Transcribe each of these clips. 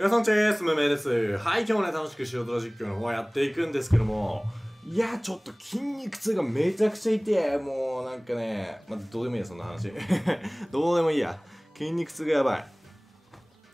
皆さんチェースムメです。はい今日もね楽しく塩ドラ実況の方やっていくんですけども。いやちょっと筋肉痛がめちゃくちゃ痛えもうなんかねまあ、どうでもいいやそんな話。どうでもいいや。筋肉痛がやばい。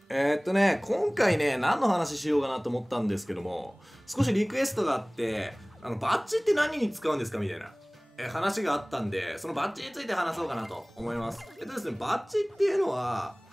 えー、っとね今回ね何の話しようかなと思ったんですけども少しリクエストがあってあのバッジって何に使うんですかみたいなえ話があったんでそのバッジについて話そうかなと思います。えっとですねバッジっていうのは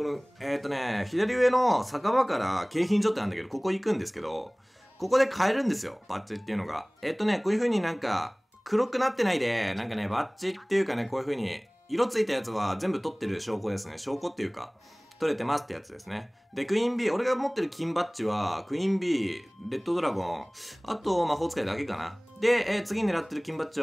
このえっ、ー、とね左上の酒場から景品所ってなんだけどここ行くんですけどここで買えるんですよバッジっていうのが。えっ、ー、とねこういう風になんか黒くなってないでなんかねバッジっていうかねこういう風に色ついたやつは全部取ってる証拠ですね。証拠っていうか取れてますってやつですね。でクイーン B 俺が持ってる金バッジはクイーン B レッドドラゴンあと魔法使いだけかな。で、えー、次狙ってる金バッジ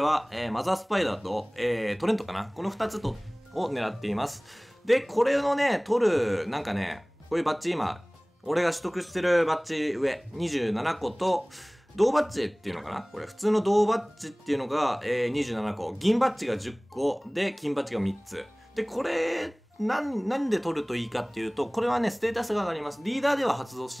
は、えー、マザースパイダーと、えー、トレントかな。この2つとを狙っています。でこれのね取るなんかねこういうバッジ今俺が取得してるバッジ上27個と銅バッジっていうのかな？これ普通の銅バッジっていうのが、えー、27個。銀バッジが10個。で金バッジが3つ。でこれ何何で取るといいかっていうとこれはねステータスが上がります。リーダーでは発動し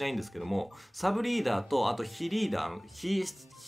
ないんですけどもサブリーダーとあと非リーダーの非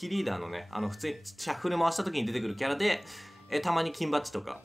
リーダーのねあの普通にシャッフル回した時に出てくるキャラで、えたまに金バッジとか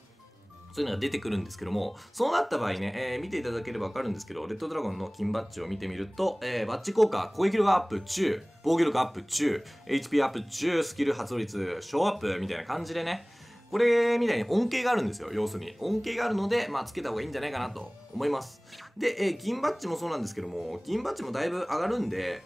そういうのが出てくるんですけども、そうなった場合ね、えー、見ていただければわかるんですけど、レッドドラゴンの金バッジを見てみると、えー、バッジ効果、攻撃力アップ中、防御力アップ中、HP アップ中、スキル発動率、小アップみたいな感じでね、これみたいに恩恵があるんですよ、要するに。恩恵があるので、まあ、つけた方がいいんじゃないかなと思います。で、えー、銀バッジもそうなんですけども、銀バッジもだいぶ上がるんで、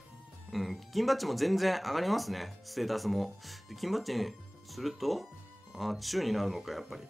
うん、金バッジも全然上がりますね、ステータスも。で、金バッジにすると、あ、中になるのか、やっぱり。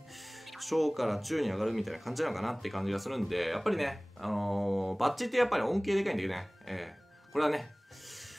小から中に上がるみたいな感じなのかなって感じがするんで、やっぱりね、あのー、バッジってやっぱり恩恵でかいんだけどね、えー、これはね、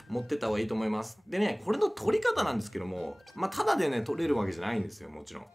持ってった方がいいと思います。でね、これの取り方なんですけども、まあ、ただでね、取れるわけじゃないんですよ、もちろん。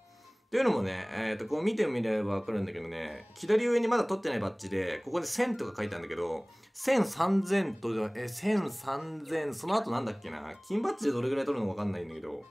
というのもね、えー、とこう見てみれば分かるんだけどね、左上にまだ取ってないバッジで、ここで1000とか書いてあるんだけど、1000、3000と、え、1000、3000、その後なんだっけな、金バッジでどれぐらい取るのか分かんないんだけど、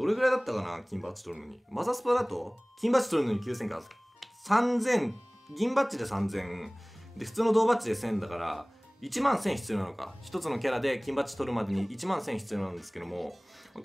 どれぐらいだったかな金バッジ取るのに。マザスパだと金バッジ取るのに9000か。3000、銀バッジで3000。で、普通の銅バッジで1000だから、1万1000必要なのか。1つのキャラで金バッジ取るまでに1万1000必要なんですけども、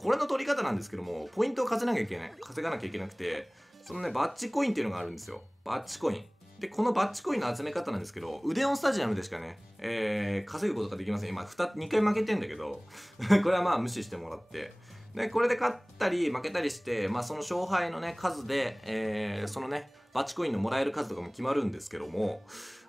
これの取り方なんですけども、ポイントを稼がなきゃいけない。稼がなきゃいけなくて、そのね、バッジコインっていうのがあるんですよ。バッジコイン。で、このバッジコインの集め方なんですけど、腕オスタジアムでしかね、えー、稼ぐことができません。今、2, 2回負けてんだけど、これはまあ無視してもらって。でこれで勝ったり負けたりして、まあ、その勝敗の、ね、数で、えー、そのねバチコインのもらえる数とかも決まるんですけども、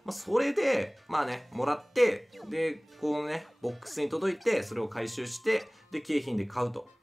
まあ、それでまあねもらってでこのねボックスに届いてそれを回収してで景品で買うと。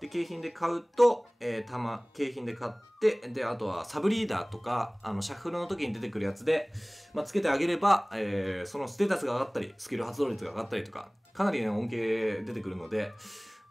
で景品で買うと、えー、玉景品で買ってであとはサブリーダーとかあのシャッフルの時に出てくるやつで、まあ、つけてあげれば、えー、そのステータスが上がったりスキル発動率が上がったりとかかなりね恩恵出てくるので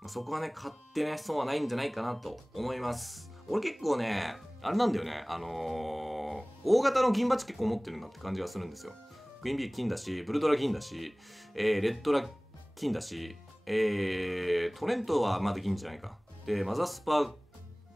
まあ、そこはね買ってね損はないんじゃないかなと思います。俺結構ねあれなんだよねあのー、大型の銀バチ結構持ってるなって感じがするんですよ。グイーンビー金だしブルドラ銀だし、えー、レッドラ金だし、えー、トレントはまだ銀じゃないか。でマザースパ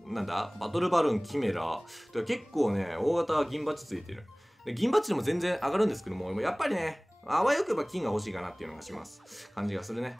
なんだバトルバルーンキメラ。結構ね大型は銀バチついてる。で銀バチでも全然上がるんですけどもやっぱりねあわよくば金が欲しいかなっていうのがします。感じがするね。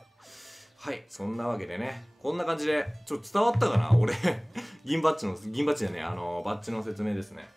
はい。そんなわけでねこんな感じでちょっと伝わったかな？俺 銀バッジの銀バッジでねあのバッジの説明ですね。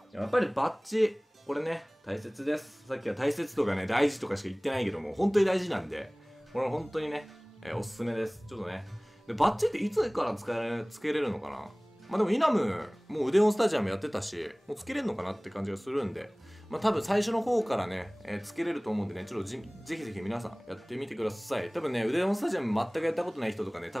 やっぱりバッジこれね大切です。さっきは大切とかね大事とかしか言ってないけども本当に大事なんでこれ本当にね、えー、おすすめです。ちょっとね。でバッジっていつから使えつけれるのかな？まあでもイナムもう腕オンスタジアムやってたしもうつけれるのかなって感じがするんでまあ、多分最初の方からね、えー、つけれると思うんでね、ちょっとぜひぜひ皆さんやってみてください。多分ね、腕のスタジアム全くやったことない人とかね、多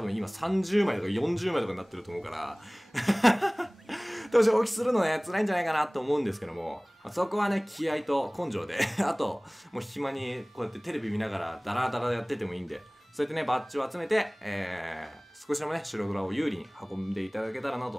分今30枚とか40枚とかになってると思うから、多分消費するのね、辛いんじゃないかなと思うんですけども、まあ、そこはね、気合と根性で あと、もう暇にこうやってテレビ見ながらダラダラやっててもいいんで、そうやってね、バッジを集めて、えー、少しでもね、白ドラを有利に運んでいただけたらなと